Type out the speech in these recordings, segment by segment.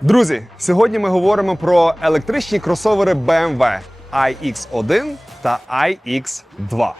Друзі, сьогодні ми говоримо про електричні кросовери BMW iX1 та iX2.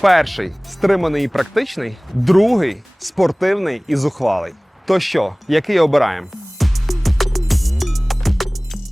Перший стриманий і практичний, другий спортивний і зухвалий. То що, який обираємо?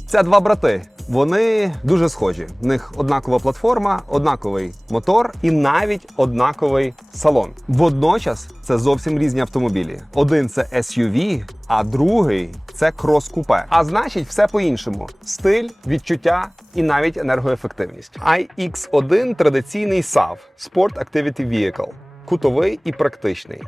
Це два брати. Вони дуже схожі. В них однакова платформа, однаковий мотор і навіть однаковий салон. Водночас це зовсім різні автомобілі. Один це SUV, а другий це крос-купе. А значить, все по-іншому: стиль, відчуття і навіть енергоефективність. iX1 традиційний SAV – Sport Activity Vehicle кутовий і практичний.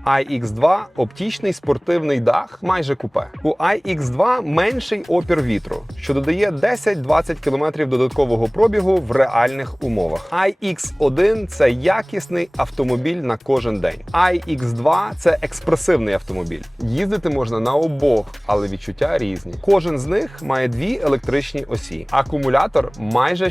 iX2 – оптічний спортивний дах, майже купе. У iX2 менший опір вітру, що додає 10-20 км додаткового пробігу в реальних умовах. iX1 – це якісний автомобіль на кожен день. iX2 – це експресивний автомобіль. Їздити можна на обох, але відчуття різні. Кожен з них має дві електричні осі. Акумулятор майже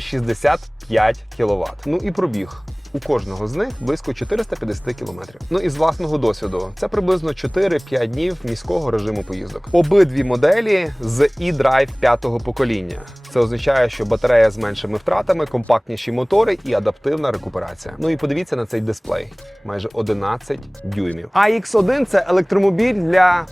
65 кВт. Ну і пробіг. У кожного з них близько 450 кілометрів. Ну і з власного досвіду це приблизно 4-5 днів міського режиму поїздок. Обидві моделі з e-Drive п'ятого покоління. Це означає, що батарея з меншими втратами, компактніші мотори і адаптивна рекуперація. Ну і подивіться на цей дисплей майже 11 дюймів. iX1 – це електромобіль для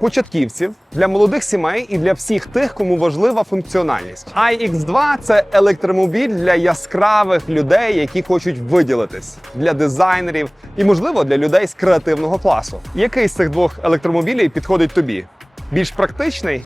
початківців, для молодих сімей і для всіх тих, кому важлива функціональність. iX2 – це електромобіль для яскравих людей, які хочуть виділитись, для дизайнерів і, можливо, для людей з креативного класу. Який з цих двох електромобілів підходить тобі? Більш практичний?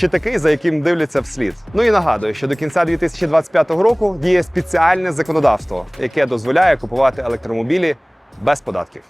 Чи такий, за яким дивляться вслід? Ну і нагадую, що до кінця 2025 року діє спеціальне законодавство, яке дозволяє купувати електромобілі без податків.